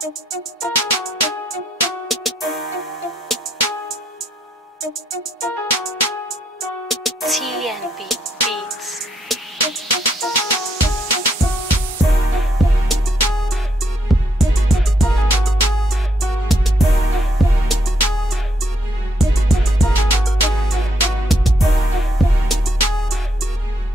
TNB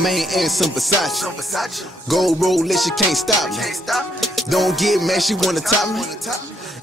main and some Versace. Gold roll, she can't stop me. Don't get mad, she wanna top me.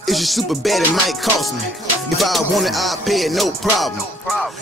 If you super bad, it might cost me. If I want it, I'll pay it, no problem.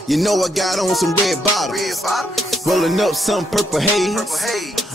You know I got on some red bottoms. Rolling up some purple haze.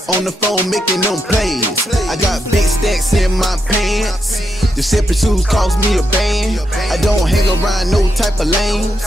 On the phone making them plays. I got big stacks in my pants. The separate shoes cost me a band. I don't hang around no type of lanes.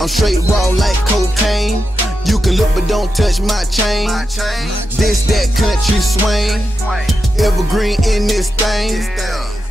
I'm straight raw like cocaine. You can look but don't touch my chain. This that country swing. Evergreen in this thing.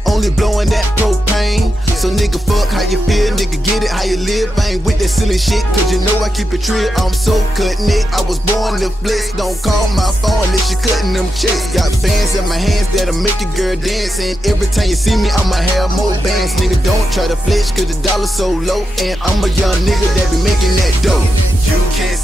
Only blowing that propane. So nigga fuck how you feel, nigga get it how you live. I ain't with that silly shit, cause you know I keep it real. I'm so cutting it. I was born to flex. Don't call my phone unless you cutting them checks. Got fans in my hands that'll make your girl dance. And every time you see me, I'ma have more bands. Nigga, don't try to flex, cause the dollar's so low. And I'm a young nigga that be making that dough. You can't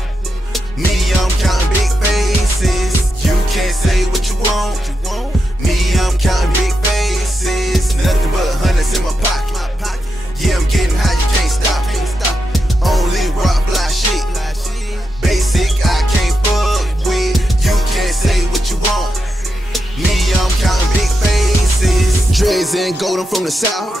Dreads and from the south.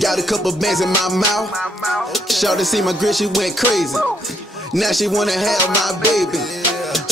Got a couple bands in my mouth. Shawty see my grit, she went crazy. Now she wanna have my baby.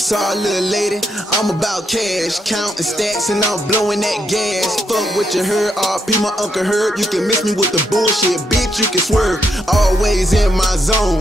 Sorry, little lady, I'm about cash, counting stacks and I'm blowing that gas. Fuck what you heard, RP my uncle heard. You can miss me with the bullshit, bitch. You can swerve, always in my zone.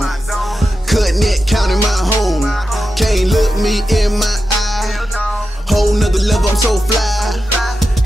Cutting it, counting my home. Can't look me in my eye. Whole nother level, I'm so fly.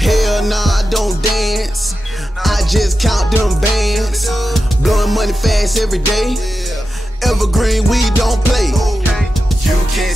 Hell nah, I don't dance. I just count them bands. Blowing money fast every day. Evergreen, we don't play. You can't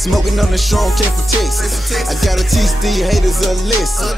Smoking on the strong, can't protect. I gotta teach these haters a lesson.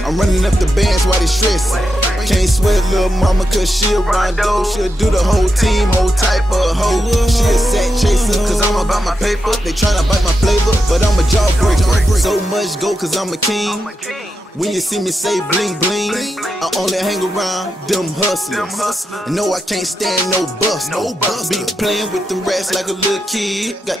I'm running up the bands while they stressing. Can't sweat little mama, cause she a rondo. She'll do the whole team, whole type of hoe. She a sack chaser, cause I'm about my paper. They tryna bite my flavor, but I'm a jawbreaker. So much go, cause I'm a king. When you see me say bling bling, I only hang around them hustlers. No, I can't stand no bust. No bust. Be playing with them rats like a little kid. Got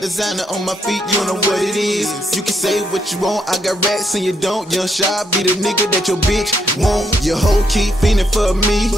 designer on my feet, you know what it is. You can say what you want, I got rats and you don't. Young Shad be the nigga that your bitch want. Your whole keep fiending for me.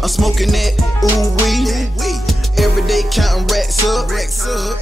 I'm smoking that ooh wee. Every day counting racks up.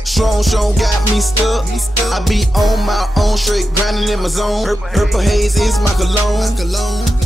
Strong, strong got me stuck. I be on my own, straight grinding in my zone. Pur- Purple haze is my cologne.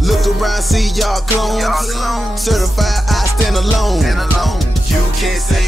Look around, see y'all clones. Certified, I stand alone. You can't say